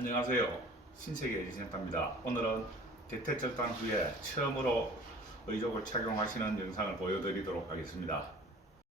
안녕하세요. 신세계 에이센터입니다. 오늘은 대퇴절단 후에 처음으로 의족을 착용하시는 영상을 보여드리도록 하겠습니다.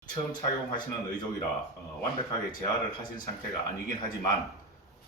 처음 착용하시는 의족이라 어, 완벽하게 재활을 하신 상태가 아니긴 하지만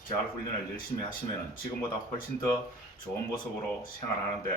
재활 훈련을 열심히 하시면 지금보다 훨씬 더 좋은 모습으로 생활하는데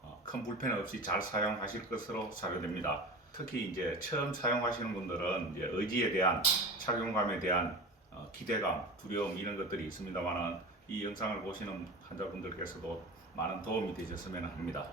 어, 큰 불편 없이 잘 사용하실 것으로 자료됩니다. 특히 이제 처음 사용하시는 분들은 이제 의지에 대한 착용감에 대한 어, 기대감, 두려움 이런 것들이 있습니다만은 이 영상을 보시는 환자분들께서도 많은 도움이 되셨으면 합니다.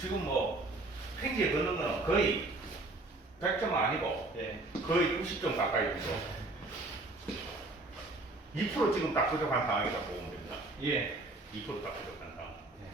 지금 뭐 팽지에 넣는 거는 거의 100점 아니고 예. 거의 90점 가까이 되죠. 2% 지금 딱 부족한 상황이라고 보면 됩니다. 예, 이것밖에 없 다. 네.